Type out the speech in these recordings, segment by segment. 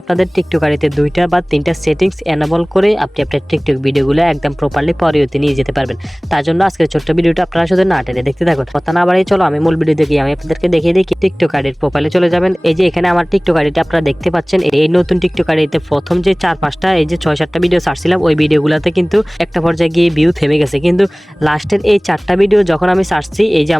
আপনাদের টিকটক আইডিতে দুইটা বা তিনটা সেটিংস এনেবল করে আপনি আপনার টিকটক ভিডিওগুলো একদম প্রপারলি পরিয়তে নিয়ে যেতে পারবেন। তার জন্য আজকের ছোট্ট ভিডিওটা আপনারা শুধু না টেনে দেখতে থাকুন। কথা না বাড়িয়ে চলো, আমি মূল ভিডিও দেখি, আমি আপনাদেরকে দেখিয়ে দিই টিকটক আইডির প্রোফাইলে চলে যাবেন। এই যে এখানে আমার টিকটক আইডিটা আপনারা দেখতে পাচ্ছেন, এই নতুন টিকটক আইডিতে প্রথম যে চার পাঁচটা, এই যে ছয় সাতটা ভিডিও ছাড়ছিলাম, ওই ভিডিওগুলোতে কিন্তু একটা পর্যায়ে গিয়ে ভিউ থেমে গেছে। কিন্তু লাস্টের এই চারটা ভিডিও যখন আমি ছাড়ছি, এই যে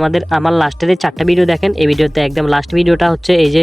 আমাদের, আমার লাস্টের এই চারটা ভিডিও দেখেন, এই ভিডিওতে একদম লাস্ট ভিডিওটা হচ্ছে এই যে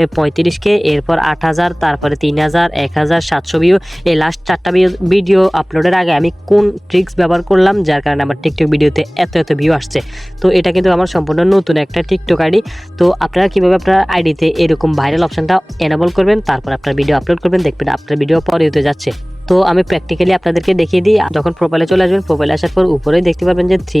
পঁয়ত্রিশকে এরপর আট হাজার তারপরে তিন হাজার, এক হাজার, সাতশো ভিউ এই লাস্ট চারটা ভিডিও আপলোডের আগে আমি কোন ট্রিক্স ব্যবহার করলাম, যার কারণে আমার টিকটক ভিডিওতে এত এত ভিউ আসছে। তো এটা কিন্তু আমার সম্পূর্ণ নতুন একটা টিকটক আইডি। তো আপনারা কীভাবে আপনার আইডিতে এরকম ভাইরাল অপশানটা এনাবল করবেন, তারপর আপনার ভিডিও আপলোড করবেন, দেখবেন আপনার ভিডিও পরে হতে যাচ্ছে। তো আমি প্র্যাকটিক্যালি আপনাদেরকে দেখিয়ে দিই, যখন প্রোফাইলে চলে আসবেন প্রোফাইলে আসার পর উপরেই দেখতে পাবেন যে থ্রি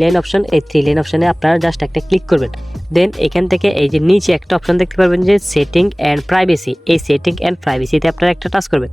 লাইন অপশন এই থ্রি লাইন অপশনে আপনারা জাস্ট একটা ক্লিক করবেন। দেন এখান থেকে এই যে নিচে একটা অপশন দেখতে পারবেন যে সেটিং অ্যান্ড প্রাইভেসি এই সেটিং অ্যান্ড প্রাইভেসিতে আপনারা একটা টাচ করবেন।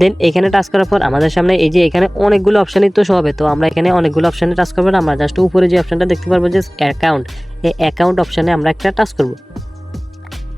দেন এখানে টাচ করার পর আমাদের সামনে এই যে এখানে অনেকগুলো অপশানই তো হবে, তো আমরা এখানে অনেকগুলো অপশানে টাচ করব আমরা জাস্ট উপরে যে অপশানটা দেখতে পারব যে অ্যাকাউন্ট এই অ্যাকাউন্ট অপশানে আমরা একটা টাচ করব।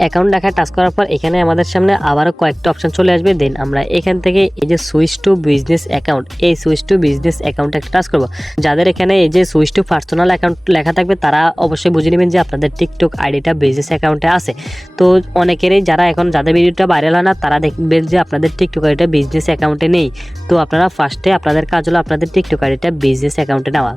অ্যাকাউন্ট লেখা টাচ করার পর এখানে আমাদের সামনে আবারও কয়েকটা অপশন চলে আসবে। দেন আমরা এখান থেকে এই যে সুইচ টু বিজনেস অ্যাকাউন্ট এই সুইচ টু বিজনেস অ্যাকাউন্টে একটা টাচ করব। যাদের এখানে এই যে সুইচ টু পার্সোনাল অ্যাকাউন্ট লেখা থাকবে, তারা অবশ্যই বুঝে নেবেন যে আপনাদের টিকটক আইডিটা বিজনেস অ্যাকাউন্টে আছে। তো অনেকেরই যারা এখন যাদের ভিডিওটা ভাইরাল হয় না, তারা দেখবেন যে আপনাদের টিকটক আইডিটা বিজনেস অ্যাকাউন্টে নেই। তো আপনারা ফার্স্টে আপনাদের কাজ হলো আপনাদের টিকটক আইডিটা বিজনেস অ্যাকাউন্টে নেওয়া।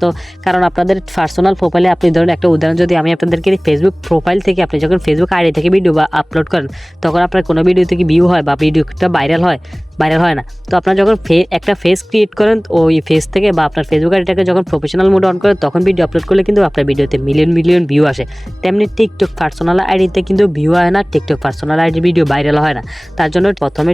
তো কারণ আপনাদের পার্সোনাল প্রোফাইলে আপনি ধরুন একটা উদাহরণ, যদি আমি আপনাদেরকে ফেসবুক প্রোফাইল থেকে আপনি যখন ফেসবুক আইডি থেকে ভিডিও বা আপলোড করেন, তখন আপনার কোনো ভিডিও থেকে ভিউ হয় বা ভিডিওটা ভাইরাল হয় ভাইরাল হয় না। তো আপনার যখন ফে, একটা ফেস ক্রিয়েট করেন, ওই ফেস থেকে বা আপনার ফেসবুক আইডিটাকে যখন প্রফেশনাল মোড অন করেন, তখন ভিডিও আপলোড করলে কিন্তু আপনার ভিডিওতে মিলিয়ন মিলিয়ন ভিউ আসে। তেমনি টিকটক পার্সোনাল আইডিতে কিন্তু ভিউ হয় না TikTok personal ID video viral হয় না। তার জন্য প্রথমে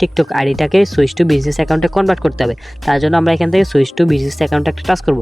টিকটক আইডিটাকে সুইচ টু বিজনেস অ্যাকাউন্টে কনভার্ট করতে হবে। তার জন্য আমরা এখান থেকে সুইচ টু বিজনেস অ্যাকাউন্টে একটা টাচ করব।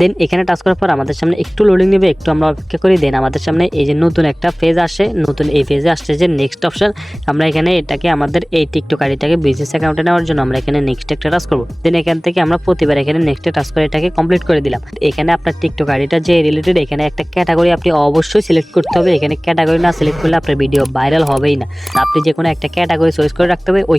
দেন এখানে টাচ করার পর আমাদের সামনে একটু লোডিং নেবে, একটু আমরা অপেক্ষা করি। দেন আমাদের সামনে এই যে নতুন একটা ফেজ আসে, নতুন এই ফেজে আসছে যে নেক্সট অপশন আমরা এখানে এটাকে আমাদের এই টিকটক আইডিটাকে বিজনেস অ্যাকাউন্টে নেওয়ার জন্য আমরা এখানে নেক্সট একটা টাচ করব। দেন এখান থেকে আমরা প্রতিবার এখানে নেক্সটে টাচ করে এটাকে কমপ্লিট করে দিলাম। এখানে আপনার টিকটক আইডিটা যে রিলেটেড এখানে একটা ক্যাটাগরি আপনি অবশ্যই সিলেক্ট করতে হবে। এখানে ক্যাটাগরি না সিলেক্ট করলে আপনার ভিডিও ভাইরাল হবেই না। আপনি যে কোনো একটা ক্যাটাগরি চয়েস করে রাখতে হবে। ওই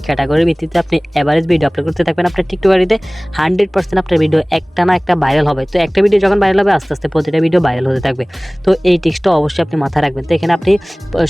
ক্যাটাগরির ভিত্তিতে আপনি অ্যাভারেজ ভিডিও আপলোড করতে থাকবেন আপনার টিকটক আইডিতে। হান্ড্রেড পার্সেন্ট আপনার ভিডিও একটা না একটা ভাইরাল হবে। তো একটা ভিডিও যখন ভাইরাল হবে, আস্তে আস্তে প্রতিটা ভিডিও ভাইরাল হতে থাকবে। তো এই টিক্সটা অবশ্যই আপনি মাথায় রাখবেন। তো এখানে আপনি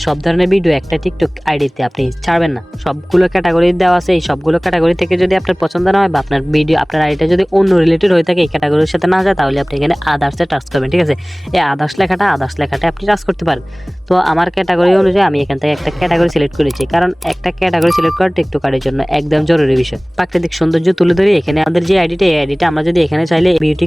সব ধরনের ভিডিও একটা টিকটক আইডিতে আপনি ছাড়বেন না। সবগুলো ক্যাটাগরি দেওয়া আছে। এই সবগুলো ক্যাটাগরি থেকে যদি আপনার পছন্দ না হয় বা আপনার ভিডিও আপনার আইডিটা যদি অন্য রিলেটেড হয়ে থাকে, এই ক্যাটাগরির সাথে না যায়, তাহলে আপনি এখানে আদার্সে টাচ করবেন, ঠিক আছে? এই আদার্স লেখাটা আদার্স লেখাটা আপনি টাচ করতে পারেন। তো আমার ক্যাটাগরি অনুযায়ী আমি এখান থেকে একটা ক্যাটাগরি সিলেক্ট করেছি। কারণ একটা ক্যাটাগরি সিলেক্ট করা টিকটক আইডির জন্য একদম জরুরি বিষয়। প্রাকৃতিক সৌন্দর্য তুলে ধরে এখানে আমাদের যে আইডিটা এই আইডিটা আমরা যদি এখানে চাইলে বিউটি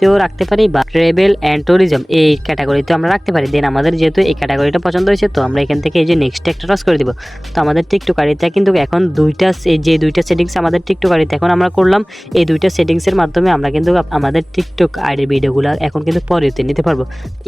ক্যাটাগরিতেও রাখতে পারি বা ট্রেভেল অ্যান্ড ট্যুরিজম, এই ক্যাটাগরিতে আমরা রাখতে পারি। দেন আমাদের যেহেতু এই ক্যাটাগরিটা পছন্দ হয়েছে, তো আমরা এখান থেকে এই যে নেক্সট একটা টাচ করে দিব। তো আমাদের টিকটক আইডিতে কিন্তু এখন দুইটা যে দুইটা সেটিংস আমাদের টিকটক আইডিতে এখন আমরা করলাম, এই দুইটা সেটিংসের মাধ্যমে আমরা কিন্তু আমাদের টিকটক আইডির ভিডিওগুলো এখন কিন্তু পরেতে নিতে পারব।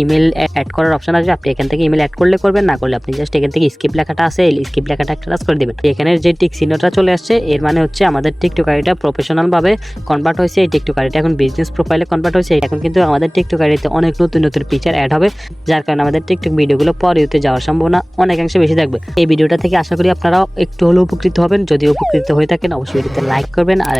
ইমেল অ্যাড করার অপশন আছে, আপনি এখান থেকে ইমেল অ্যাড করলে করবেন, না করলে আপনি জাস্ট এখান থেকে স্কিপ লেখাটা আছে স্কিপ লেখাটা একটা টাচ করে দেবেন। এখানে যে টিক চিহ্নটা চলে আসছে, এর মানে হচ্ছে আমাদের টিকটক আইডিটা প্রফেশনালভাবে কনভার্ট হয়েছে। এই টিকটক আইডিটা এখন বিজনেস প্রোফাইলে কনভার্ট হয়েছে এখন কিন্তু আমাদের টিকটক আইডিতে অনেক নতুন নতুন ফিচার অ্যাড হবে, যার কারণে আমাদের টিকটক ভিডিওগুলো পরে হতে যাওয়ার সম্ভাবনা অনেকাংশে বেশি থাকবে। এই ভিডিওটা থেকে আশা করি আপনারাও একটু হলেও উপকৃত হবেন। যদি উপকৃত হয়ে থাকেন, অবশ্যই ভিডিওতে লাইক করবেন। আর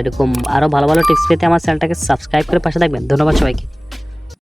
এরকম আরও ভালো ভালো টিপস পেতে আমার চ্যানেলটাকে সাবস্ক্রাইব করে পাশে থাকবেন। ধন্যবাদ সবাইকে।